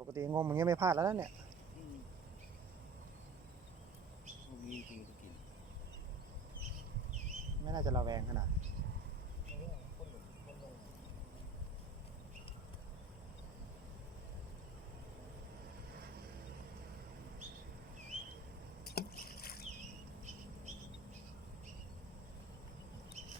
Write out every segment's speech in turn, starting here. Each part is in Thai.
ปกติงมอย่างเงี้ยไม่พลาดแล้วนะเนี่ยพวกนี้จริงจะกินไม่น่าจะระแวงขนาด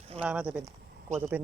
ข้างล่างน่าจะเป็นกลัวจะเป็น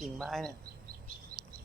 กิ่งไม้เนี่ย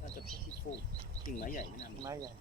น่าจะพวกที่ฟูกกิ่งไม้ใหญ่ไม่น่ามีไม้ใหญ่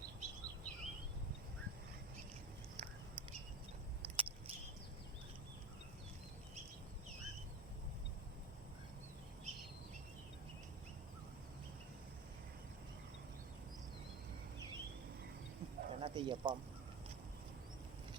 แต่น่าจะเหยียบปอม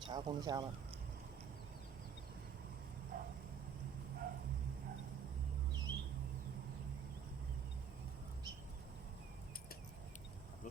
เช้าพรุ่งนี้เช้ามา รถ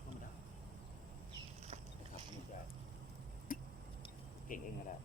เข้ามาได้นะครับไม่ได้เก่งเองก็ได้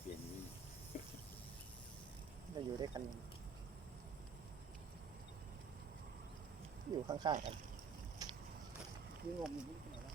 เปลี่ยนนี่ จะอยู่ด้วยกัน อยู่ข้างๆกันยิ่งงมยิ่งไหนวะ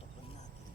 ตกบนหน้ากิน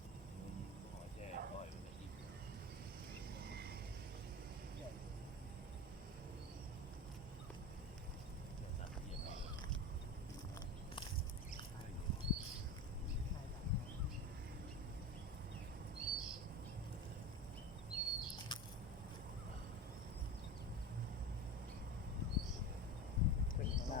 ขึ้นอยู่ข้างหน้า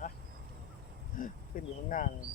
อะขึ้นอยู่ข้างหน้าเลย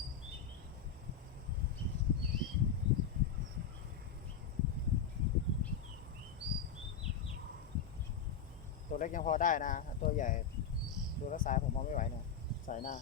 ตัวเล็กยังพอได้นะ ตัวใหญ่ดูแล้วสายผมมองไม่ไหวเนี่ยสายหน้า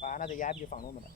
ฟ้าน่าจะย้ายไปอยู่ฝั่งนู้นหมดอะ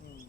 อืม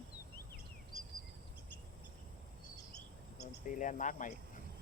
โดน ตีแลนด์มาร์กใหม่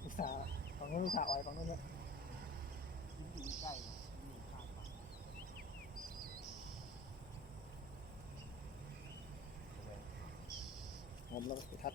อุตสาห์ฝั่งนู้นอุตสาห์อ่อยของนู้นเนี่ยใกล้ผมแล้วก็ทัด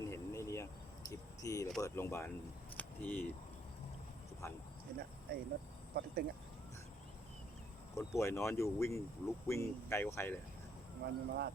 น์เจนเห็นในนี้ยังคลิปที่ระเบิดโรงพยาบาลที่สุพรรณเห็นอะไอ้รถปอเต็กตึงอะคนป่วยนอนอยู่วิ่งลุกวิ่งไกลกว่าใครเลย มันมีมาลาด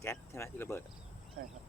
แก๊สใช่ไหมที่ระเบิดอะใช่ครับ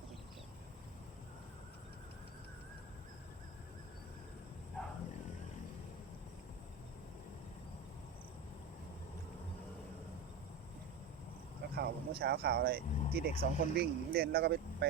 ก็ข่าวเมื่อเช้าข่าวอะไร ที่เด็กสองคนวิ่งเรียนแล้วก็ไปไป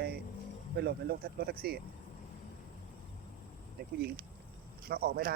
ไปหลบในรถรถแท็กซี่ เด็กผู้หญิงแล้วออกไม่ได้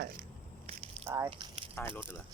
ตายใต้รถเหรอ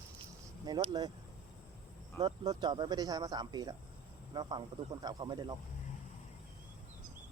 ในรถเลย รถรถจอดไปไม่ได้ใช้มาสามปีแล้ว แล้วฝั่งประตูคนขับเขาไม่ได้ล็อก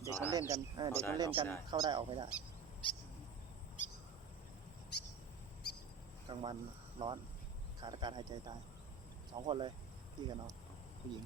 เด็กมันเล่นกันเออเด็กมันเล่นกันเข้าได้ออกไม่ได้กลางวันร้อนขาดอากาศหายใจตายสองคนเลย พี่กับน้องผู้หญิง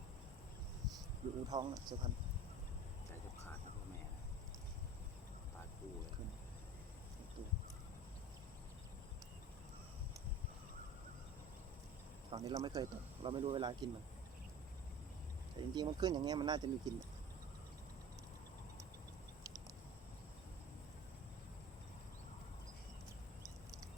อยู่อู่ท้องน่ะสุพรรณใจจะขาดนะพ่อแม่ตายคู่เลยขึ้นตัวฝั่งนี้เราไม่เคยตกเราไม่รู้เวลากินมันแต่จริงๆมันขึ้นอย่างเงี้ยมันน่าจะมีกิน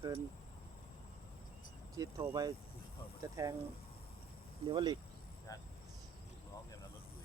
เกินที่โทรไปจะแทงเนวลิกร้องอย่างนั้นรถลุย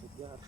สุดยอด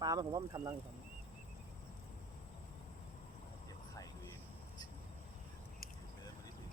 ปลามันผมว่ามันทำรังอยู่ฝั่งนี้เก็บไข่ตัวเองเดินมาที่ถึง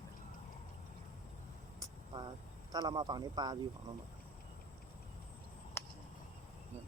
ปลาถ้าเรามาฝั่งนี้ปลาอยู่ฝั่งเราหมดนั่น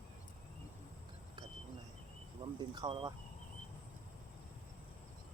กัดอยู่ข้างในหรือว่ามันดึงเข้าแล้ววะ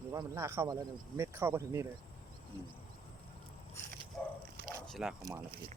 รือว่ามันลากเข้ามาแล้วเนี่ยเม็ดเข้ามาถึงนี่เลย ชิลากเข้ามาแล้วพี่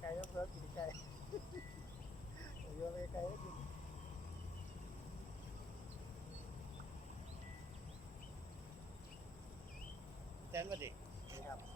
ไก่ก็เพิ่มกินไก่เยอะเลยไก่ก็กิน แทนมาดิ นะครับ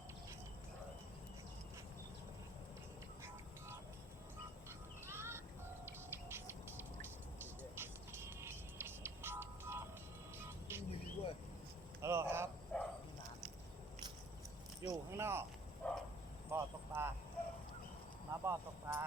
มาบ่อตกปลา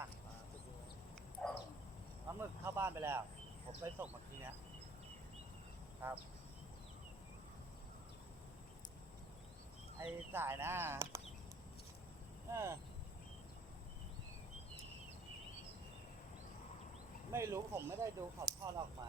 ปลาหมึกเข้าบ้านไปแล้ว ผมไปส่งเมื่อกี้เนี้ยครับ ไอ้จ่ายนะเออไม่รู้ผมไม่ได้ดูเขอทอดออกมา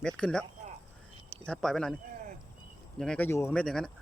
เม็ดขึ้นแล้วพี่ทัดปล่อยไปหน่อยนึงยังไงก็อยู่เม็ดอย่างนั้นน่ะ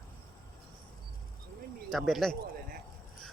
จับเบ็ดเลย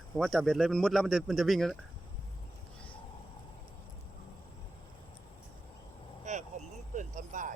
ผมว่าจับเบ็ดเลยมันมุดแล้วมันจะมันจะวิ่งแล้วเออผมเพิ่งตื่นตอนบ่าย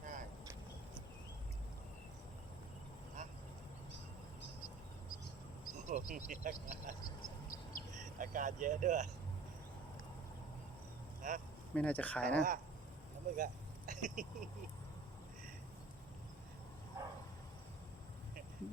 ใช่ฮะโอ้โหมีอาการอาการเยอะด้วยไม่น่าจะขายนะ แต่ว่าน้ำมึกอะ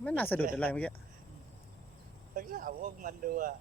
ไม่น่าสะดุดอะไรเมื่อกี้ต้องถามพวกมันดูอะ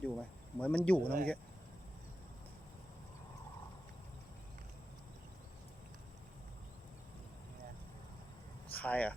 อยู่ไหมเหมือนมันอยู่นะเมื่อกี้เนี่ยขายอะ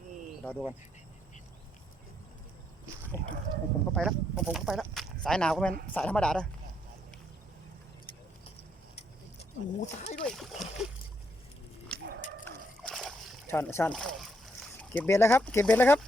อืมเราดูกันของผมก็ไปแล้วของผมก็ไปแล้วสายหนาวก็เป็นสายธรรมดาด้วยโอ้โหสายด้วย ชันชันเก็บเบ็ดแล้วครับ เก็บเบ็ดแล้วครับ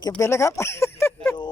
เก็บเบ็ดแล้วครับดู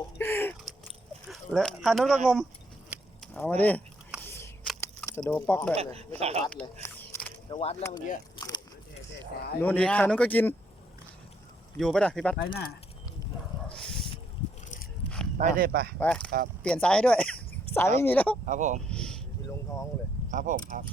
แล้วคันนู้นก็งม เอามาดิ จะโดปอกด้วยไม่ต้องวัดเลย จะวัดแล้วเมื่อกี้นู่นอีกคันนู้นก็กิน อยู่ปะด่ะพี่ปัดไปหน้าไปเด้ไปไปครับ เปลี่ยนสายให้ด้วย สายไม่มีแล้ว ครับผมลงท้องเลย ครับผมครับ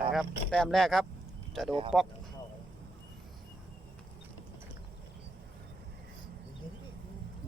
นะครับแต้มแรกครับ จะโดปอก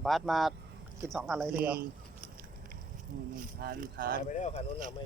บาสมากินสองคันเลยทีเดียวอืมทานทานไปแล้วคันนู้นน่ะไม่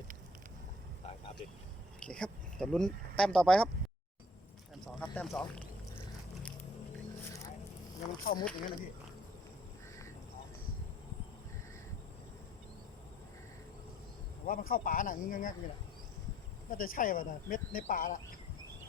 ต่างครับดิโอเคครับเดี๋ยวลุ้นแต้มต่อไปครับ แต้มสองครับแต้มสองยังมันเข้ามุดอย่างนั้นนะพี่ผมว่ามันเข้าป่าหนังงักงักๆนี่แหละ น่าจะใช่ป่ะนะเม็ดในป่าละ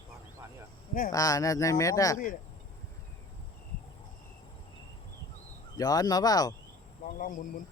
ป่าป่านี่เหรอเนี่ยป่าในเม็ดอะลงพี่นี่ยย้อนมาเปล่า ลองลองหมุนหมุน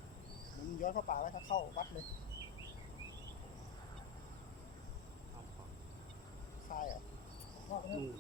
หมุนย้อนเข้าป่าไว้ถ้าเข้าวัดเลยายอะรอดไปเถอะ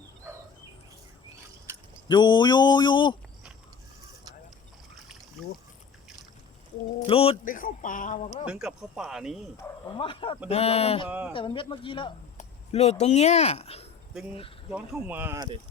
อยู่อยู่อยู่ โอ้รูดได้เข้าป่าบอกแล้วดึงกลับเข้าป่านี้ผมว่ามันดึงย้อนเข้ามาแต่มันเม็ดเมื่อกี้แล้วหลุดตรงเนี้ยดึงย้อนเข้ามาเด็ก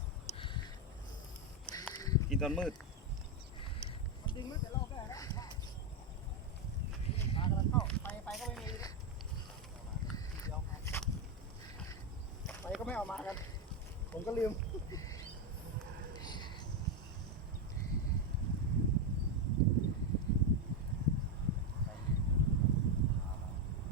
กินตอนมืดมันดึงไม่แต่รอบแรกแล้วปลากำลังเข้าไปไปก็ไม่มีเลยเดี๋ยวไปก็ไม่เอามากัน ผมก็ลืม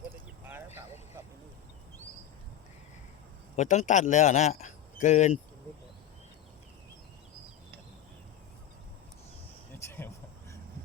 ว่าจะหยิบปลาแล้วกะว่าผมกลับไปนี่ ผมต้องตัดเลยเหรอนะ เกิน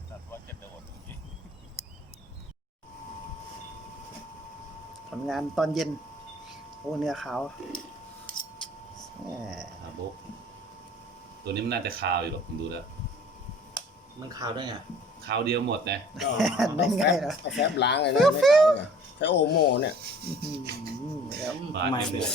ตัดว่าจะโดดผลงานตอนเย็น โอ้เนื้อขาวแหมอะบุ๊กตัวนี้มันน่าจะคาวอยู่หรอกผมดูแล้วมันคาวได้ไงคาวเดียวหมดนะได้ไงเหรอเอาแฟบล้างเลยนะไม่ขาวเนี่ยใช้โอโมเนี่ย อืมแล้ว บาสยังเลย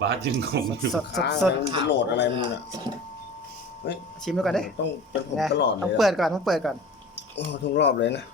บาสยังงงอยู่สดสดค้างสดมันจะโหลดอะไรมันเนี่ยเฮ้ยชิมดูก่อนเด้ต้องเป็นผมไงตลอดเลต้องยเปิอะดก่อนต้องเปิดก่อนโอ้ทุกรอบเลยนะ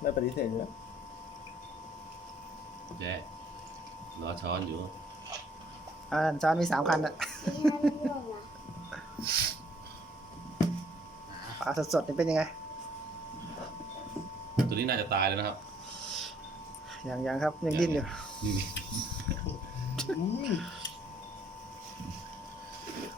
ไม่ปฏิเสธเลยแจ๊รอช้อนอยู่อ่าจานมีสามคันอะปลาสดๆนี่เป็นยังไง ตัวนี้น่าจะตายแล้วนะครับ ยังยังครับ ยังดิ้นอยู่นี่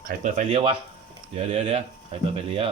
ใครเปิดไฟเลี้ยววะ เดี๋ยวเดี๋ยวเดี๋ยวใครเปิดไฟเลี้ยว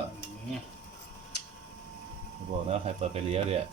บอกนะใครเปิดไฟเลี้ยวเนี่ย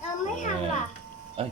เราไม่ทำอะเอ้ย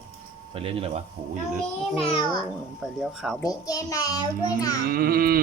ไฟเลี้ยวอยู่ไหนวะโหอยู่ลึกมีโอ้โหแมวอะไปเลี้ยวขาวมีโบ๊ะเจแมวด้วยนะอื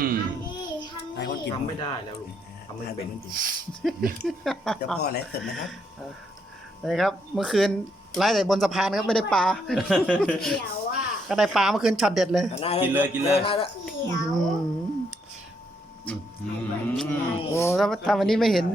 มทำดิทำดิทำไม่ได้แล้วลุงทำไม่เป็นจริงเจะพ่ออะไรเสร็จนะครับนี่ครับ เมื่อคืนไล่แต่บนสะพานครับไม่ได้ปลาเขียวอะก็ได้ปลาเมื่อคืนช็อตเด็ดเลย กินเลยกินเลย โอ้ถ้าถ้าวันนี้ไม่เห็น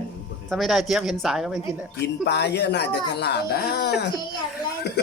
ถ้าไม่ได้เจี๊ยบเห็นสายก็ไม่กินแล้วกินปลาเยอะน่าจะฉลาดนะเจ๊อยากเล่นเก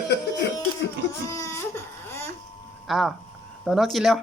มอ้าวตัวน้องกินแล้ว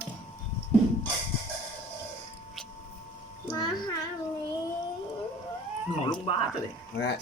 มาหานี้ของลุงบ้าจะเลยนะ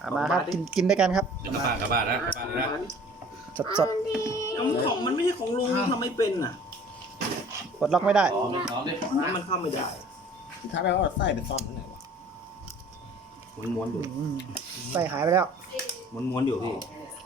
เอามาครับกินกินด้วยกันครับเดี๋ยวกลับบ้านกลับบ้านนะกลับบ้านเลยนะสดสดของมันไม่ใช่ของลุงทำไม่เป็นอะ ๆปลดล็อกไม่ได้พร้อมดิพร้อมดิน้ำมันเข้าไม่ได้ ถ้าแปลว่าไส้เป็นซ่อนที่ไหนวะม้วนๆอยู่อืมใส่หายไปแล้วม้วนๆอยู่พี่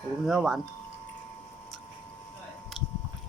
โอ้เนื้อหวาน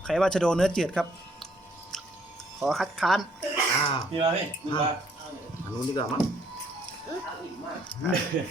ใครว่าชะโดเนื้อจืดครับ ขอคัดค้านอ้าวพี่มาพี่พี่มาอันนู้นดีกว่ามั้ง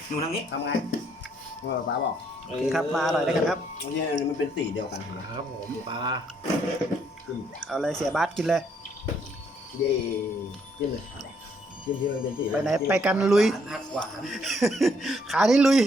หนูทางนี้ทำไงว่าป้าบอกโอเคครับมาอร่อยด้วยกันครับ ไม่ใช่อันนี้มันเป็นสีเดียวกันนะครับผมปลาขึ้น เอาเลยเสียบาสกินเลย เย่กินเลยกินที่มันเป็นสีไปไหนไปกันลุย หักหวานขานี้ลุย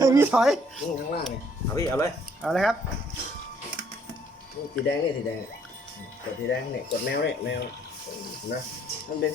ไม่มีถอยนี่ข้างล่างเลยเอาพี่เอาเลยเอาเลยครับนี่สีแดงนี่สีแดงกดสีแดงเนี่ยกดแมวเนี่ยแมวนะมันเป็นสี